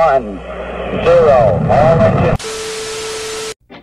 one, zero.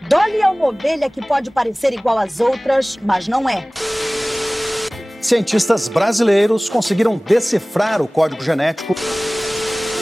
Dolly é uma ovelha que pode parecer igual às outras, mas não é. Cientistas brasileiros conseguiram decifrar o código genético.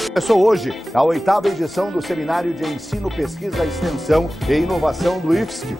Começou hoje a oitava edição do Seminário de Ensino, Pesquisa, Extensão e Inovação do IFSC.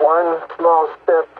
One small step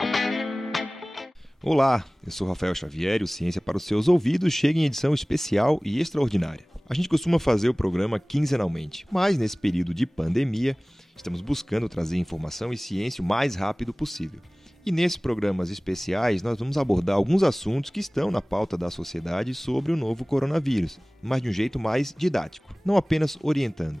Olá, eu sou Rafael Xavier o Ciência para os Seus Ouvidos chega em edição especial e extraordinária. A gente costuma fazer o programa quinzenalmente, mas nesse período de pandemia, estamos buscando trazer informação e ciência o mais rápido possível. E nesses programas especiais, nós vamos abordar alguns assuntos que estão na pauta da sociedade sobre o novo coronavírus, mas de um jeito mais didático, não apenas orientando.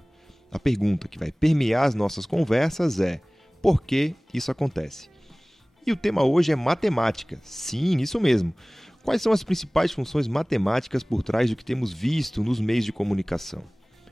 A pergunta que vai permear as nossas conversas é: por que isso acontece? E o tema hoje é matemática. Sim, isso mesmo. Quais são as principais funções matemáticas por trás do que temos visto nos meios de comunicação?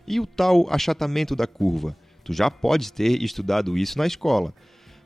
E o tal achatamento da curva? Tu já pode ter estudado isso na escola.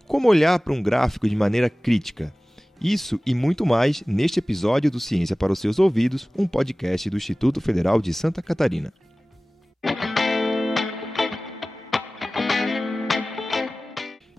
Como olhar para um gráfico de maneira crítica? Isso e muito mais neste episódio do Ciência para os Seus Ouvidos, um podcast do Instituto Federal de Santa Catarina.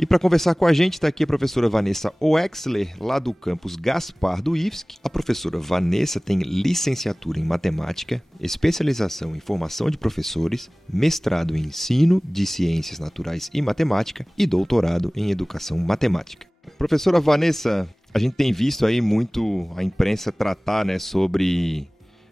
E para conversar com a gente está aqui a professora Vanessa Oexler, lá do campus Gaspar do IFSC. A professora Vanessa tem licenciatura em matemática, especialização em formação de professores, mestrado em ensino de ciências naturais e matemática e doutorado em educação matemática. Professora Vanessa, a gente tem visto aí muito a imprensa tratar né, sobre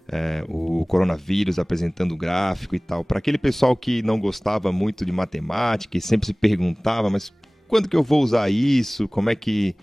é, o coronavírus apresentando gráfico e tal. Para aquele pessoal que não gostava muito de matemática e sempre se perguntava, mas quando que eu vou usar isso? Como é que.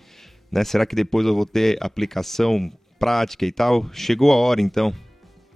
Né, será que depois eu vou ter aplicação prática e tal? Chegou a hora então.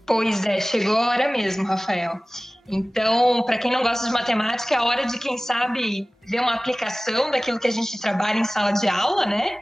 Pois é, chegou a hora mesmo, Rafael. Então, para quem não gosta de matemática, é a hora de, quem sabe, ver uma aplicação daquilo que a gente trabalha em sala de aula, né?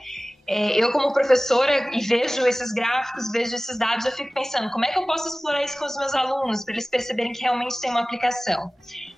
É, eu, como professora, e vejo esses gráficos, vejo esses dados, eu fico pensando como é que eu posso explorar isso com os meus alunos, para eles perceberem que realmente tem uma aplicação.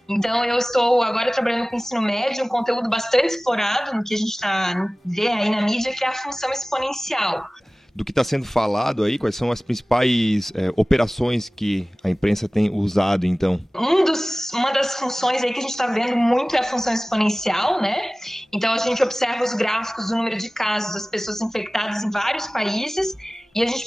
Então, eu estou agora trabalhando com ensino médio, um conteúdo bastante explorado no que a gente está vê aí na mídia, que é a função exponencial. Do que está sendo falado aí, quais são as principais é, operações que a imprensa tem usado, então? Um dos, uma das funções aí que a gente está vendo muito é a função exponencial, né? Então, a gente observa os gráficos do número de casos das pessoas infectadas em vários países e a gente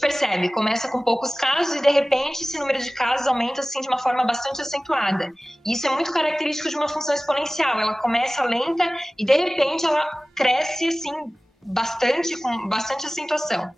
percebe, começa com poucos casos e de repente esse número de casos aumenta assim de uma forma bastante acentuada. E isso é muito característico de uma função exponencial. Ela começa lenta e de repente ela cresce assim bastante com bastante acentuação.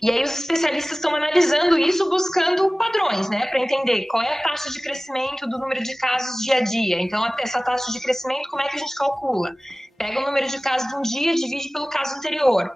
E aí os especialistas estão analisando isso, buscando padrões, né, para entender qual é a taxa de crescimento do número de casos dia a dia. Então, essa taxa de crescimento, como é que a gente calcula? Pega o número de casos de um dia, divide pelo caso anterior.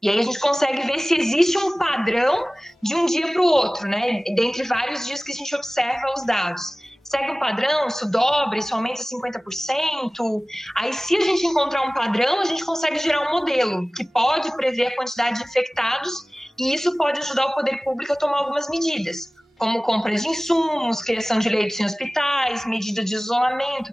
E aí a gente consegue ver se existe um padrão de um dia para o outro, né? Dentre vários dias que a gente observa os dados. Segue um padrão, isso dobra, isso aumenta 50%. Aí, se a gente encontrar um padrão, a gente consegue gerar um modelo que pode prever a quantidade de infectados e isso pode ajudar o poder público a tomar algumas medidas, como compra de insumos, criação de leitos em hospitais, medida de isolamento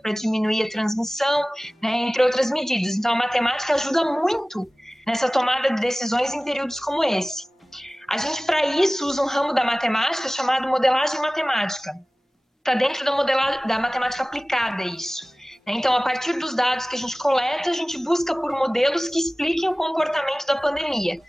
para diminuir a transmissão, né, entre outras medidas. Então, a matemática ajuda muito nessa tomada de decisões em períodos como esse. A gente, para isso, usa um ramo da matemática chamado modelagem matemática. Está dentro da, modelagem, da matemática aplicada isso. Então, a partir dos dados que a gente coleta, a gente busca por modelos que expliquem o comportamento da pandemia.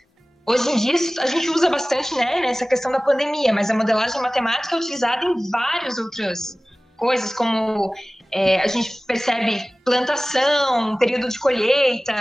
Hoje em dia, a gente usa bastante né, nessa questão da pandemia, mas a modelagem matemática é utilizada em várias outras coisas, como é, a gente percebe plantação, período de colheita,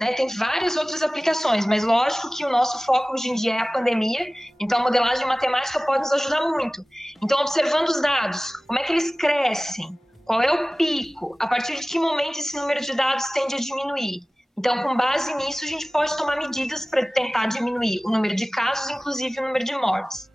né? tem várias outras aplicações, mas lógico que o nosso foco hoje em dia é a pandemia, então a modelagem matemática pode nos ajudar muito. Então, observando os dados, como é que eles crescem, qual é o pico, a partir de que momento esse número de dados tende a diminuir. Então, com base nisso, a gente pode tomar medidas para tentar diminuir o número de casos, inclusive o número de mortes.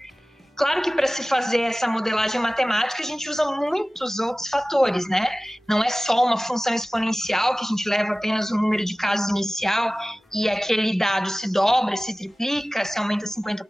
Claro que para se fazer essa modelagem matemática, a gente usa muitos outros fatores, né? Não é só uma função exponencial, que a gente leva apenas o número de casos inicial e aquele dado se dobra, se triplica, se aumenta 50%,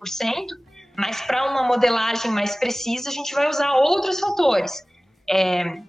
mas para uma modelagem mais precisa, a gente vai usar outros fatores. É,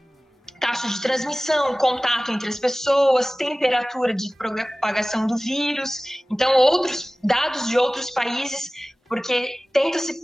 taxa de transmissão, contato entre as pessoas, temperatura de propagação do vírus, então outros dados de outros países, porque tenta se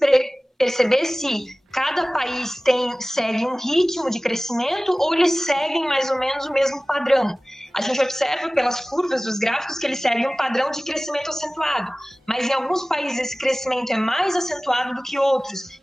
perceber se cada país tem segue um ritmo de crescimento ou eles seguem mais ou menos o mesmo padrão. A gente observa pelas curvas dos gráficos que eles seguem um padrão de crescimento acentuado, mas em alguns países esse crescimento é mais acentuado do que outros.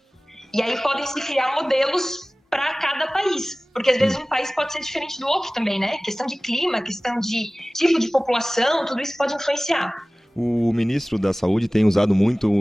E aí podem se criar modelos para cada país, porque às vezes um país pode ser diferente do outro também, né? Questão de clima, questão de tipo de população, tudo isso pode influenciar. O ministro da Saúde tem usado muito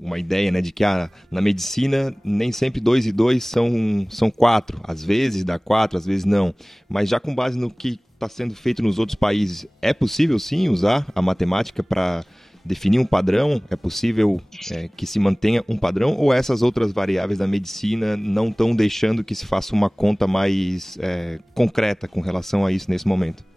uma ideia né, de que ah, na medicina nem sempre dois e dois são, são quatro. Às vezes dá quatro, às vezes não. Mas já com base no que está sendo feito nos outros países, é possível sim usar a matemática para definir um padrão? É possível é, que se mantenha um padrão? Ou essas outras variáveis da medicina não estão deixando que se faça uma conta mais é, concreta com relação a isso nesse momento?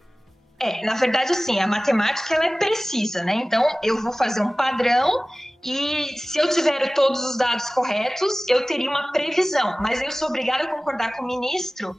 É, na verdade, assim, a matemática ela é precisa, né? Então, eu vou fazer um padrão e se eu tiver todos os dados corretos, eu teria uma previsão. Mas eu sou obrigada a concordar com o ministro,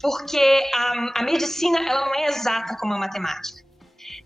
porque a, a medicina ela não é exata como a matemática.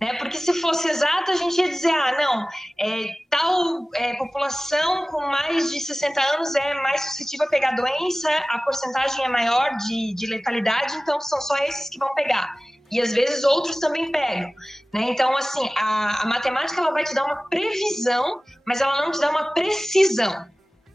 Né? Porque se fosse exata, a gente ia dizer, ah, não, é, tal é, população com mais de 60 anos é mais suscetível a pegar doença, a porcentagem é maior de, de letalidade, então são só esses que vão pegar e às vezes outros também pegam, né? Então, assim, a, a, matemática ela vai te dar uma previsão, mas ela não te dá uma precisão,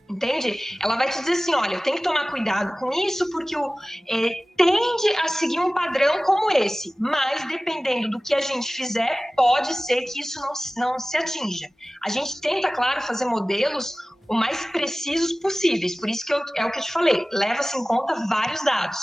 entende? Ela vai te dizer assim, olha, eu tenho que tomar cuidado com isso porque o, é, tende a seguir um padrão como esse, mas dependendo do que a gente fizer, pode ser que isso não, não se atinja. A gente tenta, claro, fazer modelos o mais precisos possíveis. Por isso que eu, é o que eu te falei, leva-se em conta vários dados.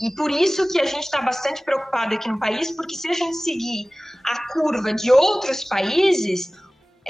E por isso que a gente está bastante preocupado aqui no país, porque se a gente seguir a curva de outros países,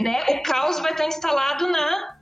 né, o caos vai estar instalado na,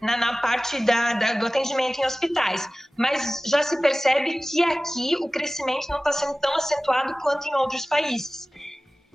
na, na parte da, da, do atendimento em hospitais. Mas já se percebe que aqui o crescimento não está sendo tão acentuado quanto em outros países.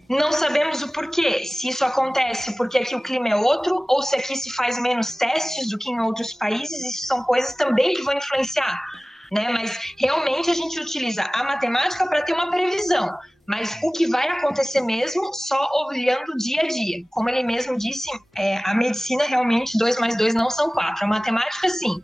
Não sabemos o porquê, se isso acontece porque aqui o clima é outro, ou se aqui se faz menos testes do que em outros países, isso são coisas também que vão influenciar. Né? Mas realmente a gente utiliza a matemática para ter uma previsão. Mas o que vai acontecer mesmo, só olhando dia a dia. Como ele mesmo disse, é, a medicina realmente 2 mais 2 não são 4. A matemática, sim.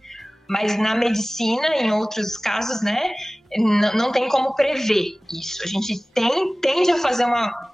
Mas na medicina, em outros casos, né, não tem como prever isso. A gente tem, tende a fazer uma,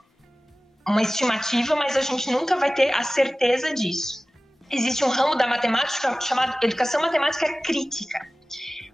uma estimativa, mas a gente nunca vai ter a certeza disso. Existe um ramo da matemática chamado educação matemática crítica,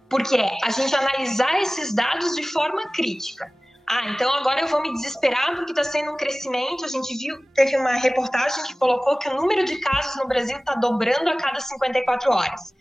porque é a gente analisar esses dados de forma crítica. Ah, então agora eu vou me desesperar porque está sendo um crescimento. A gente viu, teve uma reportagem que colocou que o número de casos no Brasil está dobrando a cada 54 horas.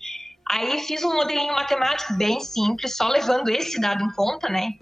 Aí fiz um modelinho matemático bem simples, só levando esse dado em conta, né?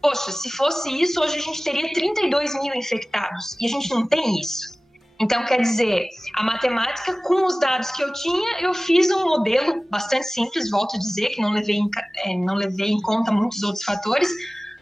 Poxa, se fosse isso, hoje a gente teria 32 mil infectados e a gente não tem isso. Então, quer dizer, a matemática, com os dados que eu tinha, eu fiz um modelo bastante simples, volto a dizer, que não levei em, é, não levei em conta muitos outros fatores,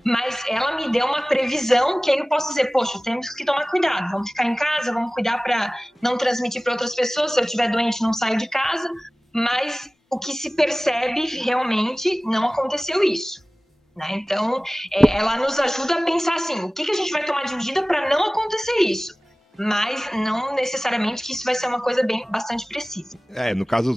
mas ela me deu uma previsão que aí eu posso dizer, poxa, temos que tomar cuidado, vamos ficar em casa, vamos cuidar para não transmitir para outras pessoas, se eu estiver doente não saio de casa, mas o que se percebe realmente não aconteceu isso. Né? Então, é, ela nos ajuda a pensar assim: o que, que a gente vai tomar de medida para não acontecer isso? Mas não necessariamente que isso vai ser uma coisa bem bastante precisa. É, no caso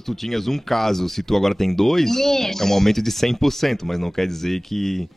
tu tinhas um caso, se tu agora tem dois, isso. é um aumento de 100%, mas não quer dizer que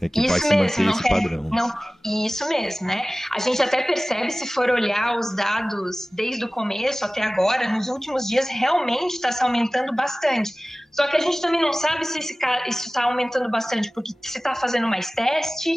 é que isso vai se manter esse quer, padrão. Não, isso mesmo, né? A gente até percebe, se for olhar os dados desde o começo até agora, nos últimos dias realmente está se aumentando bastante. Só que a gente também não sabe se esse, isso está aumentando bastante porque se está fazendo mais teste,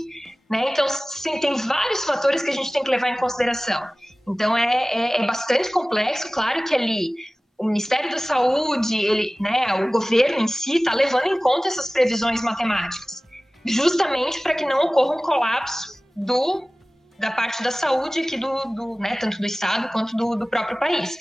né? Então, sim, tem vários fatores que a gente tem que levar em consideração. Então, é, é, é bastante complexo. Claro que ali o Ministério da Saúde, ele, né, o governo em si está levando em conta essas previsões matemáticas, justamente para que não ocorra um colapso do da parte da saúde aqui do, do né, tanto do estado quanto do, do próprio país.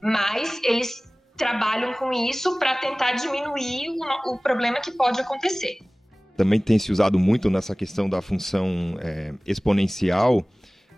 Mas eles trabalham com isso para tentar diminuir o, o, problema que pode acontecer. Também tem se usado muito nessa questão da função é, exponencial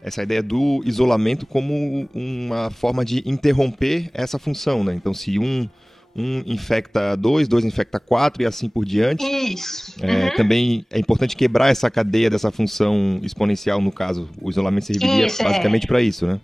essa ideia do isolamento como uma forma de interromper essa função, né? Então, se um um infecta dois, dois infecta quatro e assim por diante. Isso. É, Uhum. Também é importante quebrar essa cadeia dessa função exponencial, no caso, o isolamento serviria Isso, é. basicamente para isso, né?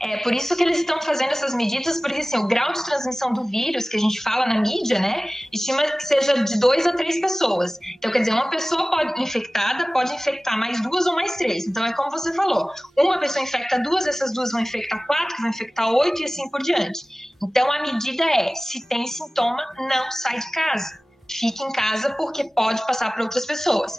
É por isso que eles estão fazendo essas medidas, porque assim, o grau de transmissão do vírus que a gente fala na mídia, né, estima que seja de dois a três pessoas. Então, quer dizer, uma pessoa pode infectada pode infectar mais duas ou mais três. Então, é como você falou, uma pessoa infecta duas, essas duas vão infectar quatro, vão infectar oito e assim por diante. Então, a medida é, se tem sintoma, não sai de casa. Fique em casa porque pode passar para outras pessoas.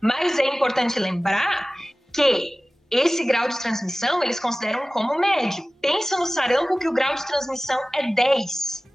Mas é importante lembrar que esse grau de transmissão eles consideram como médio. Pensa no sarampo que o grau de transmissão é 10.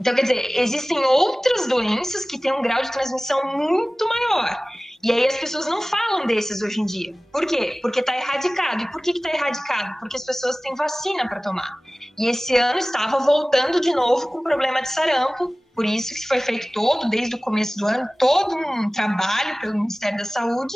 Então, quer dizer, existem outras doenças que têm um grau de transmissão muito maior. E aí as pessoas não falam desses hoje em dia. Por quê? Porque está erradicado. E por que está erradicado? Porque as pessoas têm vacina para tomar. E esse ano estava voltando de novo com problema de sarampo. Por isso que foi feito todo, desde o começo do ano, todo um trabalho pelo Ministério da Saúde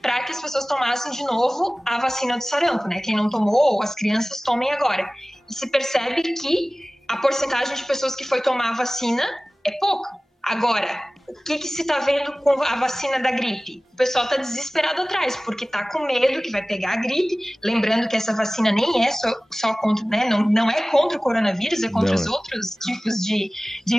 para que as pessoas tomassem de novo a vacina do sarampo, né? Quem não tomou, as crianças tomem agora. E se percebe que a porcentagem de pessoas que foi tomar a vacina é pouca. Agora, o que, que se está vendo com a vacina da gripe? O pessoal está desesperado atrás, porque está com medo que vai pegar a gripe. Lembrando que essa vacina nem é só, só contra, né? Não, não é contra o coronavírus, é contra Não, os é. outros tipos de, de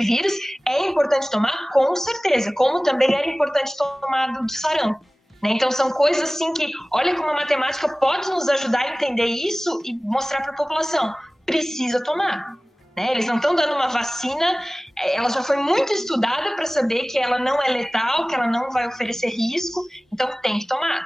vírus. É importante tomar, com certeza, como também era importante tomar do, do sarampo. Né? Então são coisas assim que, olha como a matemática pode nos ajudar a entender isso e mostrar para a população. Precisa tomar. Né? Eles não estão dando uma vacina, eh, ela já foi muito estudada para saber que ela não é letal, que ela não vai oferecer risco, então tem que tomar.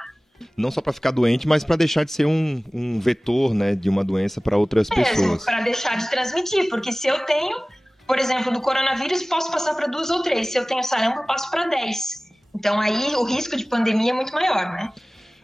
Não só para ficar doente, mas para deixar de ser um, um vetor, né, de uma doença para outras Mesmo, pessoas. para deixar de transmitir, porque se eu tenho, por exemplo, do coronavírus, posso passar para duas ou três, se eu tenho sarampo, eu passo para dez. Então aí o risco de pandemia é muito maior, né?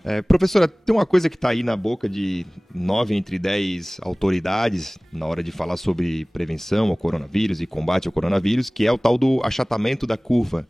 É, professora, tem uma coisa que está aí na boca de nove entre dez autoridades na hora de falar sobre prevenção ao coronavírus e combate ao coronavírus, que é o tal do achatamento da curva.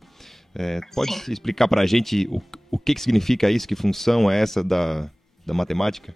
É, pode Sim. explicar para a gente o, o que, que significa isso? Que função é essa da, da matemática?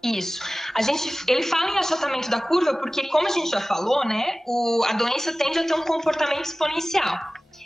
Isso. A gente, ele fala em achatamento da curva porque, como a gente já falou, né, o, a doença tende a ter um comportamento exponencial.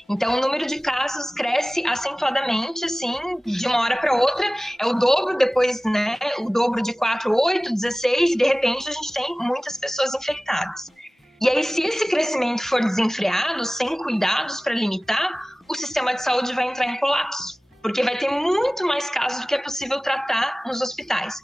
Então, o número de casos cresce acentuadamente, assim, de uma hora para outra. É o dobro, depois, né, o dobro de 4, 8, 16, e de repente a gente tem muitas pessoas infectadas. E aí, se esse crescimento for desenfreado, sem cuidados para limitar, o sistema de saúde vai entrar em colapso, porque vai ter muito mais casos do que é possível tratar nos hospitais.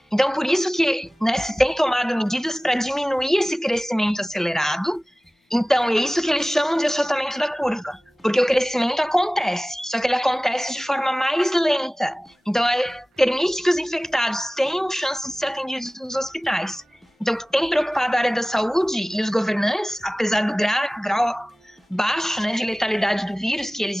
Então, por isso que né, se tem tomado medidas para diminuir esse crescimento acelerado. Então, é isso que eles chamam de achatamento da curva, porque o crescimento acontece, só que ele acontece de forma mais lenta. Então, é, permite que os infectados tenham chance de ser atendidos nos hospitais. Então, o que tem preocupado a área da saúde e os governantes, apesar do gra grau baixo né, de letalidade do vírus, que eles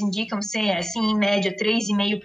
indicam ser, assim, em média, 3,5%,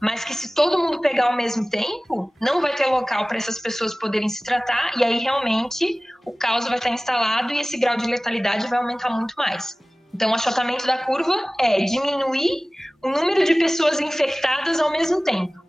mas que se todo mundo pegar ao mesmo tempo, não vai ter local para essas pessoas poderem se tratar, e aí realmente o caos vai estar instalado e esse grau de letalidade vai aumentar muito mais. Então, o achatamento da curva é diminuir o número de pessoas infectadas ao mesmo tempo.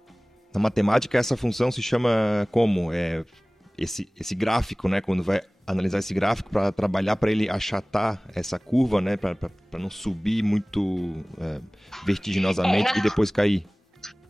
Na matemática, essa função se chama como? É esse, esse gráfico, né? Quando vai analisar esse gráfico para trabalhar para ele achatar essa curva, né? Para não subir muito é, vertiginosamente É, na- e depois cair.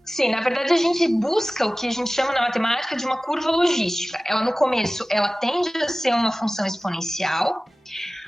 Sim, na verdade a gente busca o que a gente chama na matemática de uma curva logística. Ela no começo, ela tende a ser uma função exponencial.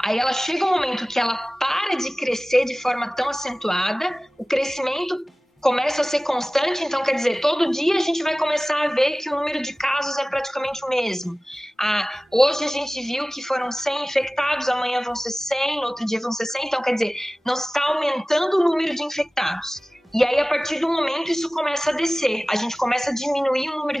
Aí ela chega um momento que ela para de crescer de forma tão acentuada, o crescimento começa a ser constante, então quer dizer, todo dia a gente vai começar a ver que o número de casos é praticamente o mesmo. Ah, hoje a gente viu que foram 100 infectados, amanhã vão ser 100, no outro dia vão ser 100, então quer dizer, não está aumentando o número de infectados. E aí, a partir do momento, isso começa a descer. A gente começa a diminuir o número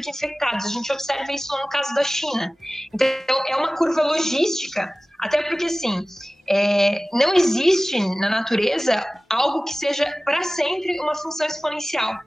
de infectados. A gente observa isso no caso da China. Então, é uma curva logística, até porque, assim, é, não existe na natureza algo que seja para sempre uma função exponencial.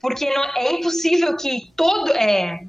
Porque não, é impossível que todo. É,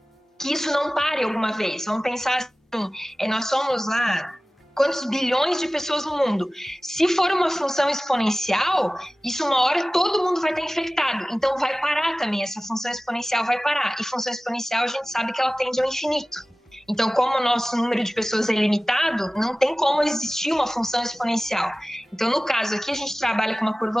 que isso não pare alguma vez. Vamos pensar assim: é, nós somos lá quantos bilhões de pessoas no mundo. Se for uma função exponencial, isso uma hora todo mundo vai estar infectado. Então vai parar também, essa função exponencial vai parar. E função exponencial a gente sabe que ela tende ao infinito. Então, como o nosso número de pessoas é limitado, não tem como existir uma função exponencial. Então, no caso aqui, a gente trabalha com uma curva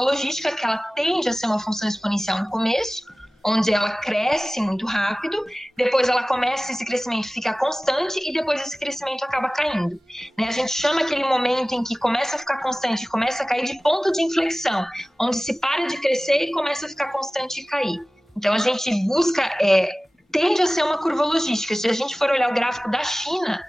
logística que ela tende a ser uma função exponencial no começo, onde ela cresce muito rápido, depois ela começa, esse crescimento fica constante e depois esse crescimento acaba caindo. Né? A gente chama aquele momento em que começa a ficar constante, começa a cair de ponto de inflexão, onde se para de crescer e começa a ficar constante e cair. Então a gente busca, é, tende a ser uma curva logística. Se a gente for olhar o gráfico da China,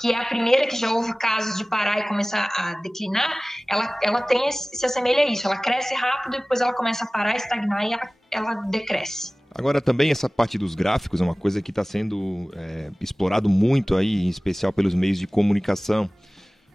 que é a primeira que já houve casos de parar e começar a declinar, ela, ela tem se assemelha a isso. Ela cresce rápido, depois ela começa a parar, estagnar e ela, ela decresce. Agora também essa parte dos gráficos é uma coisa que está sendo é, explorado muito aí, em especial pelos meios de comunicação.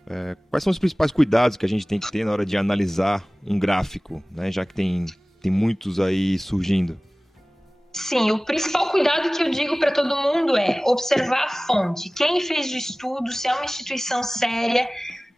É, quais são os principais cuidados que a gente tem que ter na hora de analisar um gráfico, né, já que tem, tem muitos aí surgindo? Sim, o principal cuidado que eu digo para todo mundo é observar a fonte. Quem fez o estudo, se é uma instituição séria,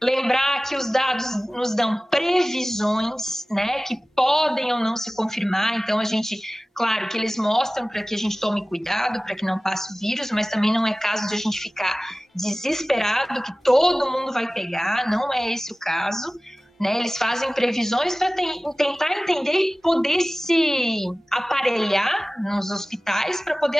lembrar que os dados nos dão previsões, né, que podem ou não se confirmar. Então a gente, claro, que eles mostram para que a gente tome cuidado, para que não passe o vírus, mas também não é caso de a gente ficar desesperado que todo mundo vai pegar, não é esse o caso. Né? Eles fazem previsões para tentar entender e poder se aparelhar nos hospitais para poder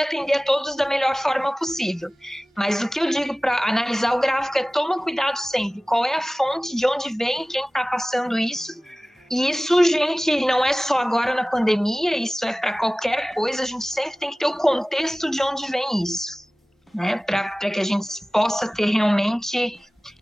atender a todos da melhor forma possível. Mas o que eu digo para analisar o gráfico é toma cuidado sempre. Qual é a fonte, de onde vem, quem está passando isso. E isso, gente, não é só agora na pandemia, isso é para qualquer coisa. A gente sempre tem que ter o contexto de onde vem isso, né? Para que a gente possa ter realmente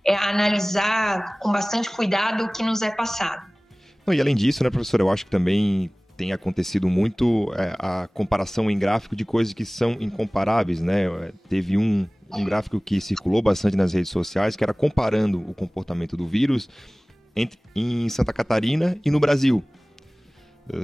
é, analisar com bastante cuidado o que nos é passado. e além disso, né, professor, eu acho que também tem acontecido muito é, a comparação em gráfico de coisas que são incomparáveis, né? Teve um, um gráfico que circulou bastante nas redes sociais que era comparando o comportamento do vírus entre, em Santa Catarina e no Brasil.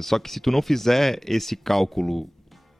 Só que se tu não fizer esse cálculo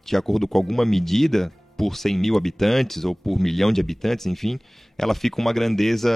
de acordo com alguma medida, por 100 mil habitantes ou por milhão de habitantes, enfim, ela fica uma grandeza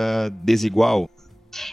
desigual.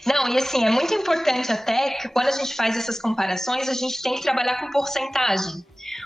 Não, e assim, é muito importante até que quando a gente faz essas comparações, a gente tem que trabalhar com porcentagem.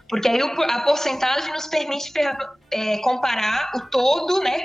Porque aí a porcentagem nos permite é, comparar o todo, né,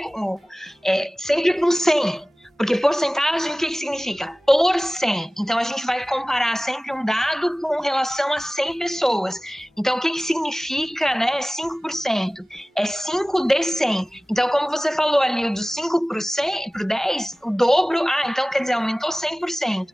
é, sempre com 100. Porque porcentagem, o que, que significa? Por 100. Então, a gente vai comparar sempre um dado com relação a 100 pessoas. Então, o que, que significa né, 5%? É 5 de 100. Então, como você falou ali, do 5 para o 100, para o 10, o dobro, ah, então quer dizer, aumentou 100%.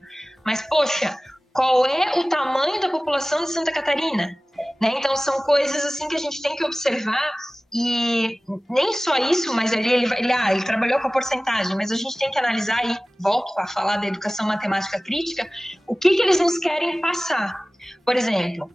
Mas, poxa, qual é o tamanho da população de Santa Catarina? Né? Então, são coisas assim que a gente tem que observar e nem só isso, mas ali ele, ele, ah, ele trabalhou com a porcentagem, mas a gente tem que analisar, e volto a falar da educação matemática crítica, o que, que eles nos querem passar. Por exemplo,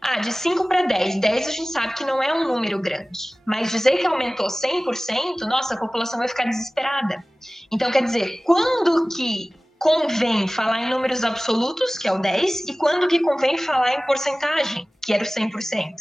ah, de 5 para 10. 10 a gente sabe que não é um número grande. Mas dizer que aumentou 100%, nossa, a população vai ficar desesperada. Então, quer dizer, quando que convém falar em números absolutos, que é o 10, e quando que convém falar em porcentagem, que era o 100%?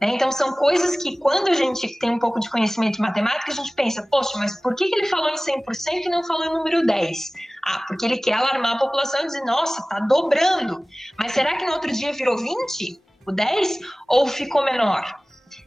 Né? Então, são coisas que, quando a gente tem um pouco de conhecimento de matemática, a gente pensa, poxa, mas por que, ele falou em 100% e não falou em número 10? Ah, porque ele quer alarmar a população e dizer, nossa, tá dobrando. Mas será que no outro dia virou 20, o 10, ou ficou menor?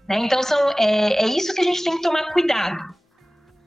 Né? Então, são, é, é isso que a gente tem que tomar cuidado.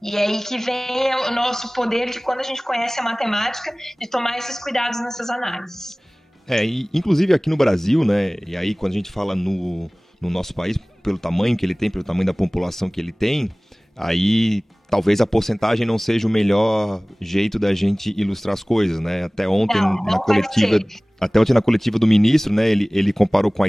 E é aí que vem o nosso poder de quando a gente conhece a matemática, de tomar esses cuidados nessas análises. É, e, inclusive aqui no Brasil, né, e aí quando a gente fala no, no nosso país, pelo tamanho que ele tem, pelo tamanho da população que ele tem, aí talvez a porcentagem não seja o melhor jeito da gente ilustrar as coisas, né? Até ontem não, não na coletiva, até ontem na coletiva do ministro, né, ele, ele comparou com a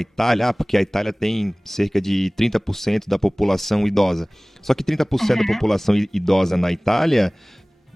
Itália, ah, porque a Itália tem cerca de 30% da população idosa. Só que 30% uhum. da população idosa na Itália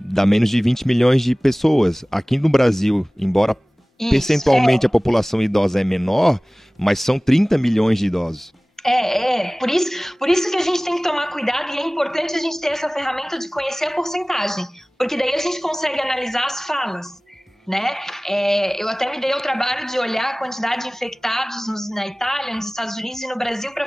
dá menos de 20 milhões de pessoas. Aqui no Brasil, embora isso, percentualmente é. a população idosa é menor, mas são 30 milhões de idosos. É, é. Por isso, por isso que a gente tem que tomar cuidado e é importante a gente ter essa ferramenta de conhecer a porcentagem, porque daí a gente consegue analisar as falas. Né? É, eu até me dei o trabalho de olhar a quantidade de infectados nos, na Itália, nos Estados Unidos e no Brasil para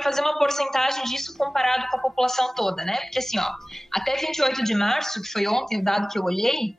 fazer uma porcentagem disso comparado com a população toda, né? Porque assim, ó, até 28 de março, que foi ontem o dado que eu olhei,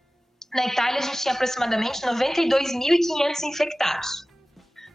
na Itália a gente tinha aproximadamente 92.500 infectados.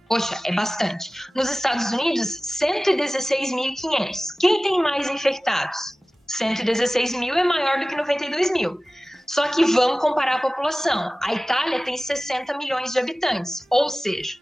Poxa, é bastante. Nos Estados Unidos, 116.500. Quem tem mais infectados? 116 mil é maior do que 92 mil. Só que vamos comparar a população. A Itália tem 60 milhões de habitantes, ou seja,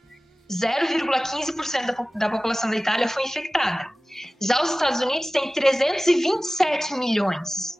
0,15% da, da população da Itália foi infectada. Já os Estados Unidos têm 327 milhões,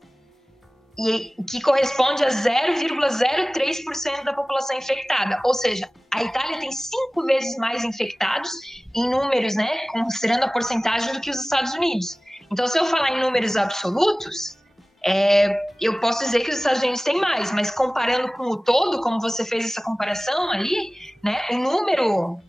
e que corresponde a 0,03% da população infectada. Ou seja, a Itália tem cinco vezes mais infectados em números, né, considerando a porcentagem do que os Estados Unidos. Então, se eu falar em números absolutos, é, eu posso dizer que os Estados Unidos têm mais, mas comparando com o todo, como você fez essa comparação ali, né, o número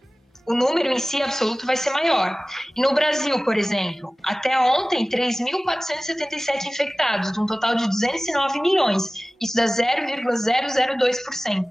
o número em si absoluto vai ser maior. E no Brasil, por exemplo, até ontem, 3.477 infectados, de um total de 209 milhões. Isso dá 0,002%.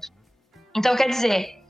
Então, quer dizer,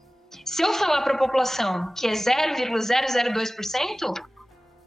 se eu falar para a população que é 0,002%,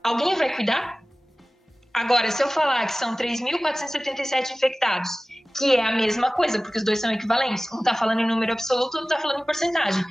alguém vai cuidar? Agora, se eu falar que são 3.477 infectados, que é a mesma coisa, porque os dois são equivalentes, um está falando em número absoluto, outro está falando em porcentagem,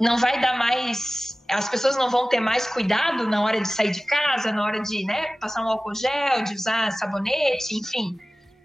não vai dar mais as pessoas não vão ter mais cuidado na hora de sair de casa, na hora de né, passar um álcool gel, de usar sabonete, enfim.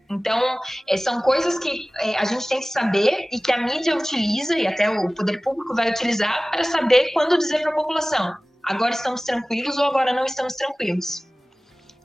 Então, é, são coisas que é, a gente tem que saber e que a mídia utiliza e até o poder público vai utilizar para saber quando dizer para a população: agora estamos tranquilos ou agora não estamos tranquilos.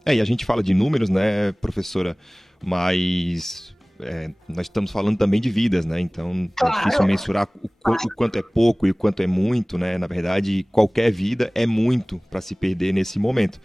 É, e a gente fala de números, né, professora? Mas é, nós estamos falando também de vidas, né? Então claro. é difícil mensurar o, claro. o, quanto é pouco e o quanto é muito, né? Na verdade, qualquer vida é muito para se perder nesse momento.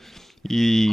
E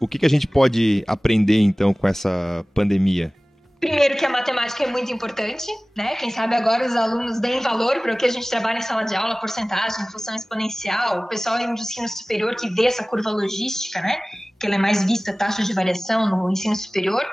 o, o que, que a gente pode aprender então com essa pandemia? Primeiro que a matemática é muito importante, né? Quem sabe agora os alunos deem valor para o que a gente trabalha em sala de aula, porcentagem, função exponencial, o pessoal em ensino superior que vê essa curva logística, né? Que ela é mais vista, taxa de variação no ensino superior.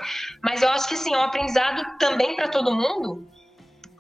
Mas eu acho que, assim, é um aprendizado também para todo mundo,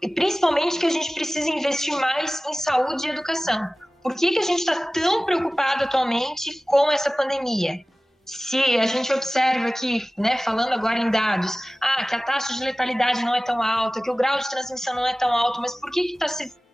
e principalmente que a gente precisa investir mais em saúde e educação. Por que, que a gente está tão preocupado atualmente com essa pandemia? se a gente observa aqui, né, falando agora em dados, ah, que a taxa de letalidade não é tão alta, que o grau de transmissão não é tão alto, mas por que está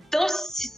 tão,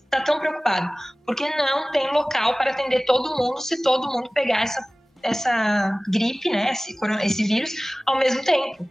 tá tão preocupado? Porque não tem local para atender todo mundo se todo mundo pegar essa, essa gripe, né, esse, esse vírus, ao mesmo tempo.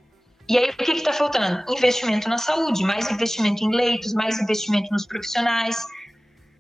E aí, o que está faltando? Investimento na saúde, mais investimento em leitos, mais investimento nos profissionais.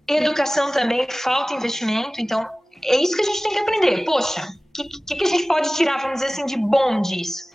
Educação também, falta investimento, então é isso que a gente tem que aprender. Poxa, que, que, que a gente pode tirar, vamos dizer assim, de bom disso?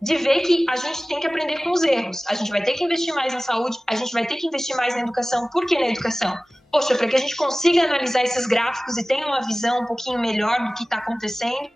De ver que a gente tem que aprender com os erros. A gente vai ter que investir mais na saúde, a gente vai ter que investir mais na educação. Por que na educação? Poxa, para que a gente consiga analisar esses gráficos e tenha uma visão um pouquinho melhor do que está acontecendo,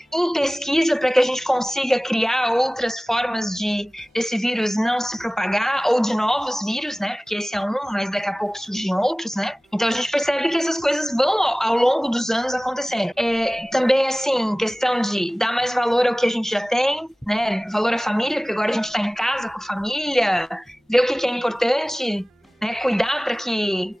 em pesquisa para que a gente consiga criar outras formas de desse vírus não se propagar ou de novos vírus, né? Porque esse é um, mas daqui a pouco surgem outros, né? Então a gente percebe que essas coisas vão ao, ao longo dos anos acontecendo. É, também assim, questão de dar mais valor ao que a gente já tem, né? Valor à família, porque agora a gente está em casa com a família, ver o que, que é importante, né, cuidar para que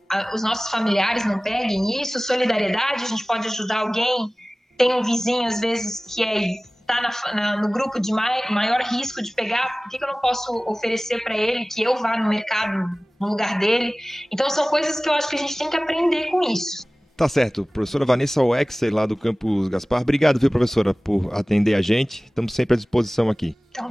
a, os nossos familiares não peguem isso, solidariedade, a gente pode ajudar alguém tem um vizinho, às vezes, que é tá na, no grupo de mai, maior risco de pegar, por que, que eu não posso oferecer para ele que eu vá no mercado no lugar dele? Então, são coisas que eu acho que a gente tem que aprender com isso. Tá certo. Professora Vanessa Wexer, lá do Campus Gaspar. Obrigado, viu, professora, por atender a gente. Estamos sempre à disposição aqui. Então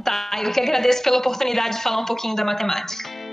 tá, eu que agradeço pela oportunidade de falar um pouquinho da matemática.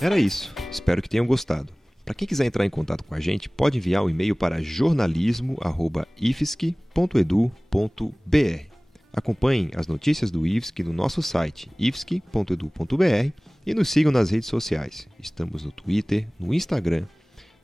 Era isso. Espero que tenham gostado. Para quem quiser entrar em contato com a gente, pode enviar um e-mail para jornalismo@ifsc.edu.br. Acompanhem as notícias do IFSC no nosso site ifsc.edu.br e nos sigam nas redes sociais. Estamos no Twitter, no Instagram,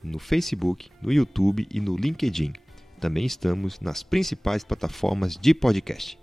no Facebook, no YouTube e no LinkedIn. Também estamos nas principais plataformas de podcast.